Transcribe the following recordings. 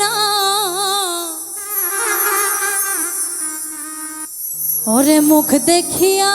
না। ওরে মুখ দেখিয়া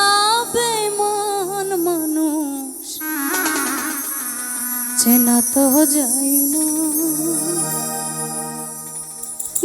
বেমান মানুষ চেনা তো যাই না।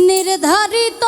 নির্ধারিত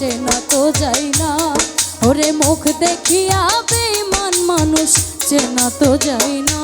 চেনা তো যাই না। ওরে মুখ দেখিয়া বেমান মানুষ চেনা তো যাই না।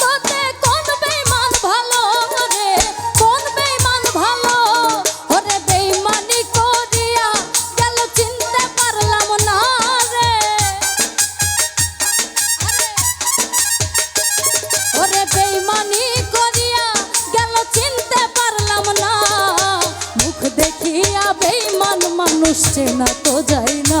দেখিয়া বেইমান মানুষ চেনা তো যায় না।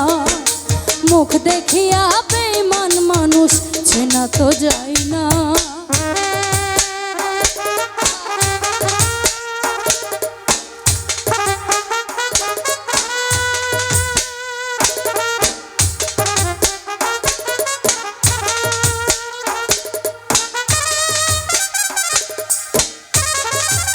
মুখ দেখিয়া বেইমান মানুষ চেনা তো যায় না।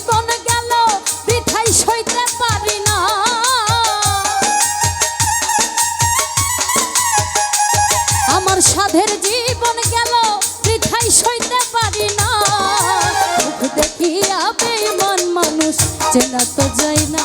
জীবন পারি না। আমার সাধের জীবন গেল পারি না। মানুষ, চেনা তো যায় না।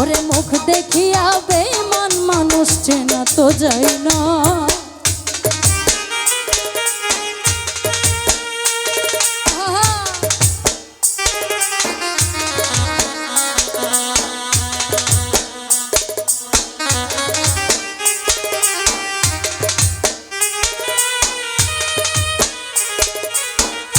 ওরে মুখ দেখিয়া বেইমান মানুষ, চেনা তো যায় না।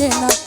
মানুষ চেনা